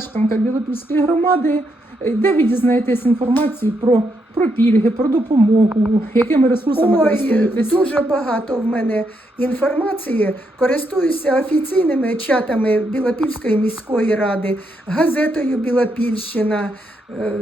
мешканка Білопільської громади, е, де ви дізнаєтесь інформацію про, про пільги, про допомогу, якими ресурсами Ой, користуєтеся? дуже багато в мене інформації. Користуюся офіційними чатами Білопільської міської ради, газетою Білопільщина. е,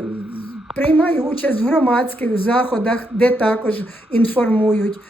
Приймаю участь в громадських заходах, де також інформують.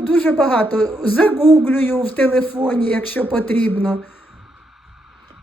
Дуже багато. Загуглюю в телефоні, якщо потрібно.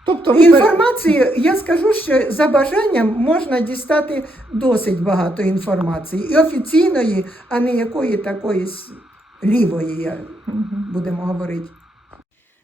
Тобто ви Інформації, я скажу, що за бажанням можна дістати досить багато інформації. І офіційної, а не якої такоїсь лівої, я- будемо говорити.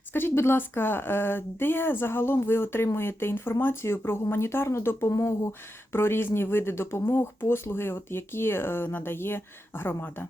Скажіть, будь ласка, е, де загалом ви отримуєте інформацію про гуманітарну допомогу, про різні види допомог, послуги, от які е, надає громада?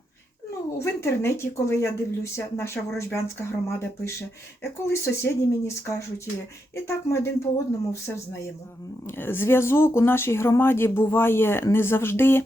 Ну, в інтернеті, коли я дивлюся, наша ворожбянська громада пише, е, коли сусіді мені скажуть, і, так ми один по одному все знаємо. Зв'язок у нашій громаді буває не завжди.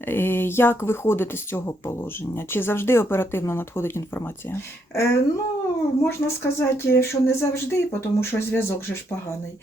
Е, Як виходити з цього положення? Чи завжди оперативно надходить інформація? Е, ну, можна сказати, що не завжди, тому що зв'язок же ж поганий.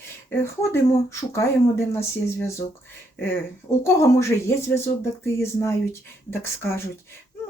Ходимо, шукаємо, де в нас є зв'язок. У кого може є зв'язок, так ти її знають, так скажуть.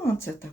Ну, це так.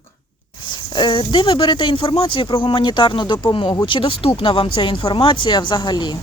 Е, Де ви берете інформацію про гуманітарну допомогу? Чи доступна вам ця інформація взагалі?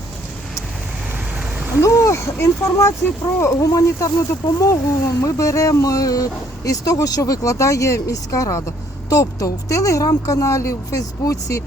Ну, інформацію про гуманітарну допомогу ми беремо е, із того, що викладає міська рада. Тобто в телеграм-каналі, в Фейсбуці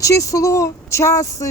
число, час,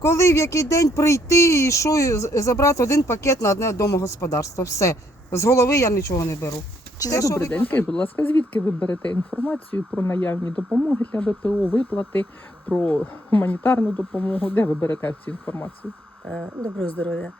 коли в який день прийти і що забрати один пакет на одне домогосподарство. Все. З голови я нічого не беру. Чи Те, Добрий день, скажіть, будь ласка, звідки ви берете інформацію про наявні допомоги для ВПО, виплати, про гуманітарну допомогу? Де ви берете цю інформацію? Е, Доброго здоров'я.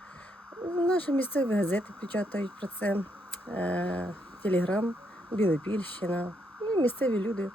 Наші місцеві газети печатають про це, е, Телеграм, Білопільщина. Ну місцеві люди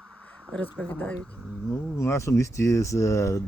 розповідають. Ну, у нас у місті є е,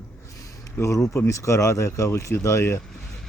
група міська рада, яка викидає.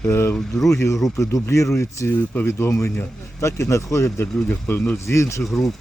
Е, Другі групи дублюють ці повідомлення. Так і надходять до людей, певно, з інших груп,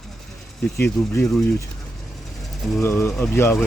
які дублюють е, обяви.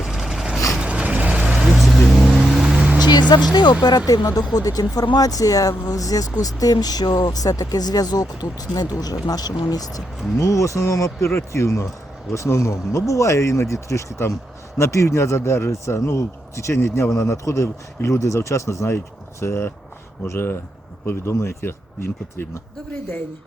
Чи завжди оперативно доходить інформація в зв'язку з тим, що все-таки зв'язок тут не дуже в нашому місті? Ну, в основному оперативно. В основному. Ну, буває іноді трішки там на півдня задержиться. Ну, в течение дня вона надходить, і люди завчасно знають, це вже повідомлення, яке їм потрібно. Добрий день.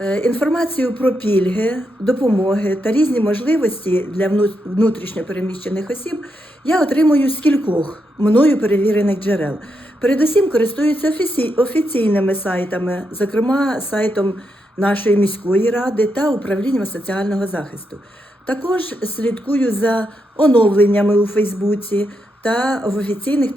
Е, Інформацію про пільги, допомоги та різні можливості для вну- внутрішньо переміщених осіб я отримую з кількох мною перевірених джерел. Передусім користуюся офіці- офіційними сайтами, зокрема сайтом нашої міської ради та управлінням соціального захисту. Також слідкую за оновленнями у Фейсбуці та в офіційних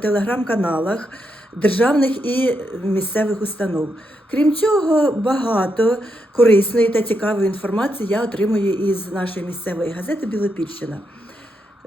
телеграм-каналах державних і місцевих установ. Крім цього, багато корисної та цікавої інформації я отримую із нашої місцевої газети Білопільщина.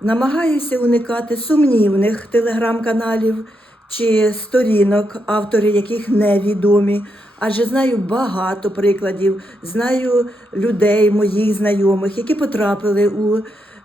Намагаюся уникати сумнівних телеграм-каналів чи сторінок, автори яких невідомі, адже знаю багато прикладів, знаю людей, моїх знайомих, які потрапили у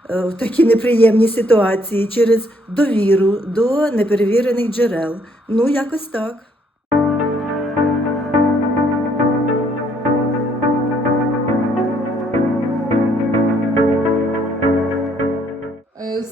в такі неприємні ситуації через довіру до неперевірених джерел. Ну, якось так.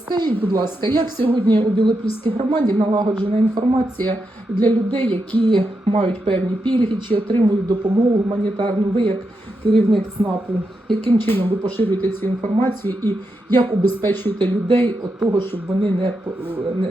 Скажіть, будь ласка, як сьогодні у Білопільській громаді налагоджена інформація для людей, які мають певні пільги чи отримують допомогу гуманітарну? Ви як керівник ЦНАПу, яким чином ви поширюєте цю інформацію і як убезпечуєте людей від того, щоб вони не,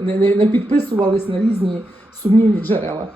не, не, не підписувались на різні сумнівні джерела?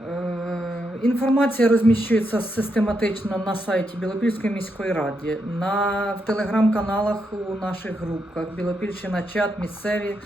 Е, Інформація розміщується систематично на сайті Білопільської міської ради, на, в телеграм-каналах у наших групках Білопільщина чат, місцеві.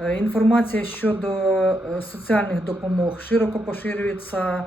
Е, Інформація щодо е, соціальних допомог широко поширюється.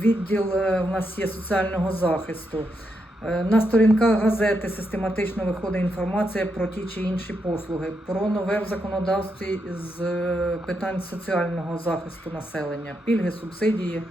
Відділ в нас є соціального захисту. Е, На сторінках газети систематично виходить інформація про ті чи інші послуги, про нове в законодавстві з е, питань соціального захисту населення, пільги, субсидії,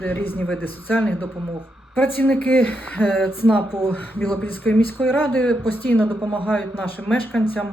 різні види соціальних допомог. Працівники е, ЦНАПу Білопільської міської ради постійно допомагають нашим мешканцям.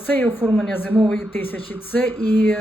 Це і оформлення зимової тисячі, це і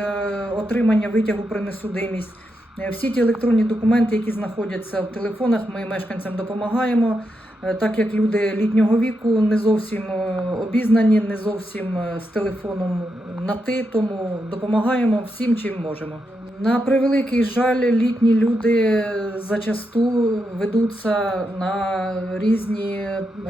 отримання витягу про несудимість. Е, Всі ті електронні документи, які знаходяться в телефонах, ми мешканцям допомагаємо. Е, Так як люди літнього віку не зовсім е, обізнані, не зовсім з телефоном на ти, тому допомагаємо всім, чим можемо. На превеликий жаль, літні люди зачасту ведуться на різні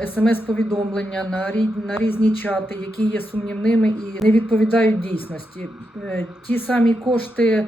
смс-повідомлення, на, на різні чати, які є сумнівними і не відповідають дійсності. Ті самі кошти,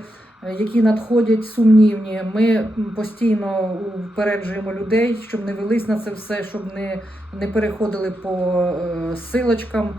які надходять сумнівні, ми постійно упереджуємо людей, щоб не велись на це все, щоб не, не переходили по е, силочкам,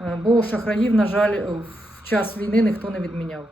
е, бо шахраїв, на жаль, в час війни ніхто не відміняв.